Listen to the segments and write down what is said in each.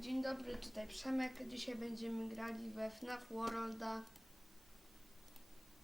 Dzień dobry, tutaj Przemek. Dzisiaj będziemy grali we FNAF Worlda.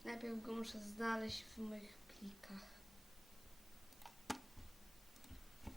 Najpierw go muszę znaleźć w moich plikach.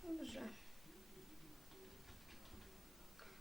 Dobrze.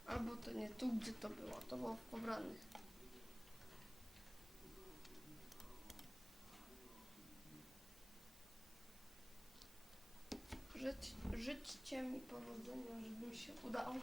Albo to nie tu, gdzie to było. To było w pobranych. Żyć, życzcie mi powodzenia, żeby mi się udało.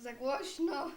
Za głośno.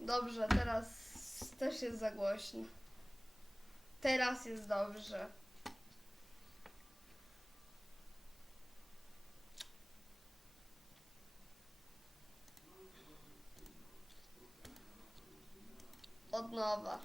Dobrze, teraz też jest za głośno. Teraz jest dobrze. Od nowa.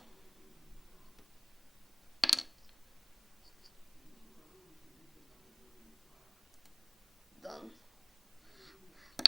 Done.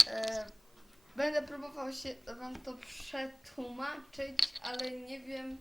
E, będę próbował się wam to przetłumaczyć, ale nie wiem,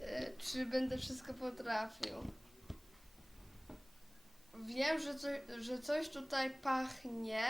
e, czy będę wszystko potrafił. Wiem, że, coś, że coś tutaj pachnie.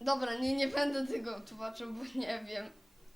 Dobra, nie, nie będę tego tłumaczył, bo nie wiem.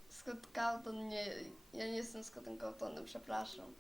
Scott Cawthon nie, ja nie jestem Scottem Cawthonem, przepraszam.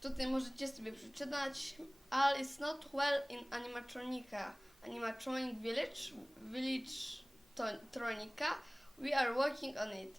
Tutaj możecie sobie przeczytać All is not well in animatronica. Animatronic Village, Village Tronica. We are working on it.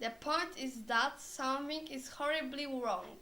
The point is that something is horribly wrong.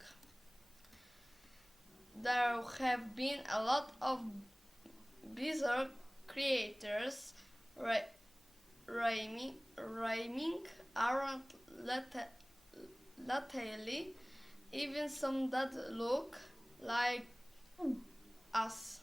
There have been a lot of bizarre creators rhyming, rhyming around lat- lately, even some that look like us.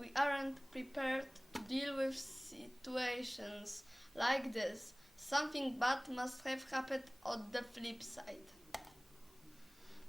We aren't prepared to deal with situations like this. Something bad must have happened on the flip side.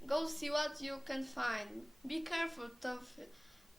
Go see what you can find. Be careful, tough.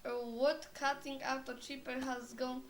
Wood cutting auto chipper has gone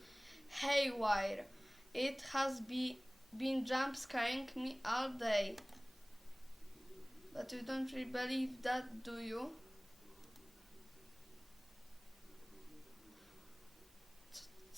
haywire. It has be, been jump scaring me all day. But you don't really believe that, do you?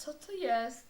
Co, to jest?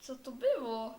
Co to było?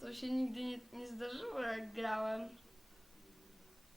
To się nigdy nie, nie zdarzyło jak grałem.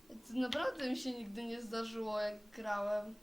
To naprawdę mi się nigdy nie zdarzyło jak grałem.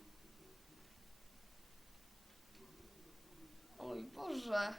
Oj Boże.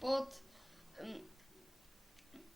Pod,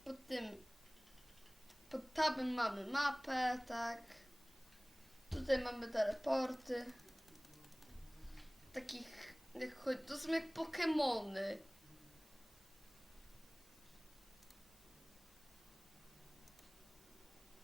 pod tym, pod tabem mamy mapę, tak. Tutaj mamy teleporty. Takich, jak chodzi, to są jak Pokemony.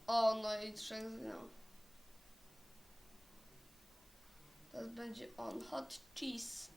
O, no i trzech, no. Teraz będzie on. Hot cheese.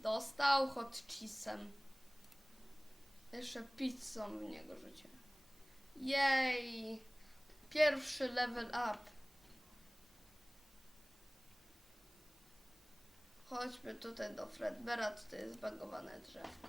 Dostał hot cheese'em. Jeszcze pizzą w niego rzuciłem. Jej! Pierwszy level up. Chodźmy tutaj do Fredbera, tutaj jest bagowane drzewko.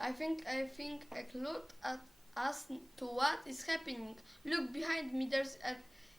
I think I think I looked at us to what is happening. Look behind me there's a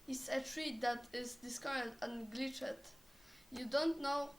is a tree that is discolored and glitched. You don't know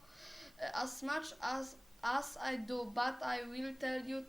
uh, as much as as I do, but I will tell you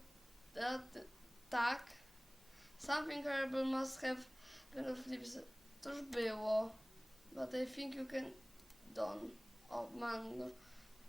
that tak. Something horrible must have been of this. To już było. But I think you can done. O man.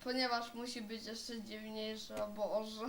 Ponieważ musi być jeszcze dziwniejsze, o Boże.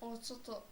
O, co to?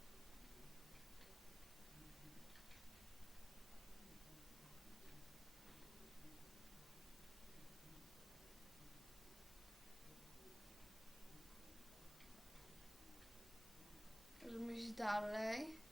Możemy iść dalej.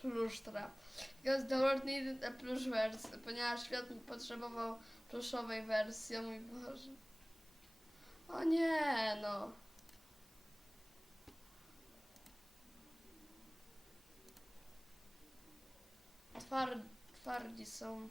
Plusz trap. Because the world needed a plush wersję, ponieważ świat potrzebował pluszowej wersji, o mój Boże. O nie, no. tward, twardzi są.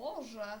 Boże,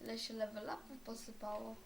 ile się level upów posypało.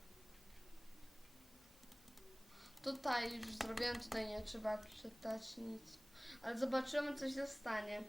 Tutaj już zrobiłem, tutaj nie trzeba czytać nic. Ale zobaczymy, co się stanie.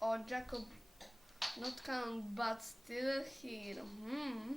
O, Jacob not count, but still here. Hmm.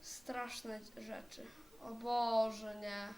Straszne rzeczy. O Boże, nie.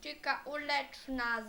Cieka, ulecz nas.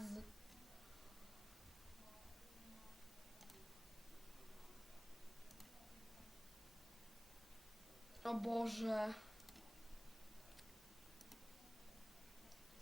O Boże.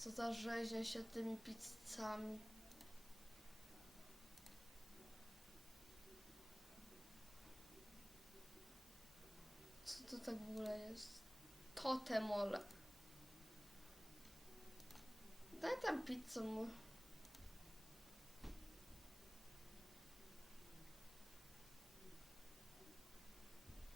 Co za rzeźnia się tymi pizzami. Co to tak w ogóle jest? Totemole. Daj tam pizzę mu.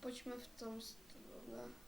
Pójdźmy w tą stronę.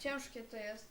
Ciężkie to jest.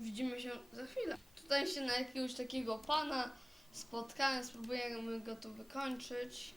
Widzimy się za chwilę. Tutaj się na jakiegoś takiego pana spotkałem, spróbujemy go tu wykończyć.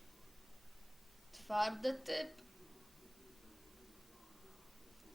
Twardy typ.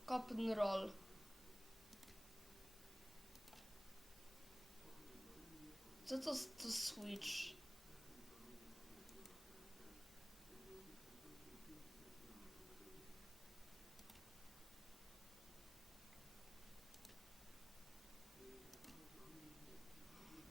Cop'n roll. Co to, to switch?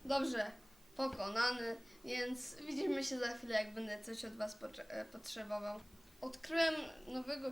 Dobrze, pokonany, więc widzimy się za chwilę, jak będę coś od Was e, potrzebował. Odkryłem nowego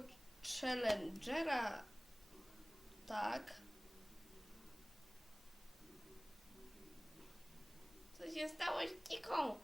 challengera. Tak. Co się stało z Kiką?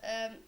Em,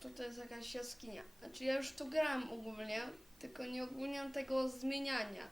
tutaj jest jakaś jaskinia. Znaczy ja już tu grałem ogólnie, tylko nie ogólniam tego zmieniania.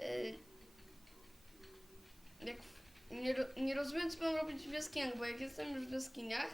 Y, jak nie, nie rozumiem, co mam robić w jaskiniach, bo jak jestem już w jaskiniach,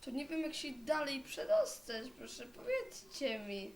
to nie wiem, jak się dalej przedostać. Proszę, powiedzcie mi.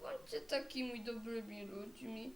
Bądźcie takimi dobrymi ludźmi.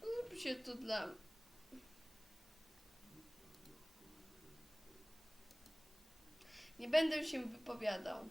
Zróbcie to dla mnie. Nie będę się wypowiadał.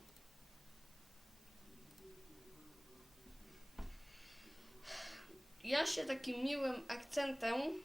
Ja się takim miłym akcentem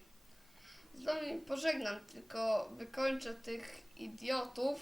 z wami pożegnam, tylko wykończę tych idiotów.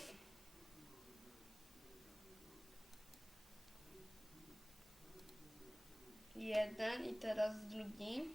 Jeden i teraz drugi.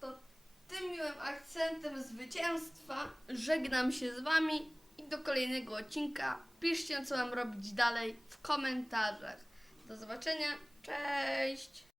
To tym miłym akcentem zwycięstwa żegnam się z wami i do kolejnego odcinka. Piszcie, co mam robić dalej w komentarzach. Do zobaczenia. Cześć!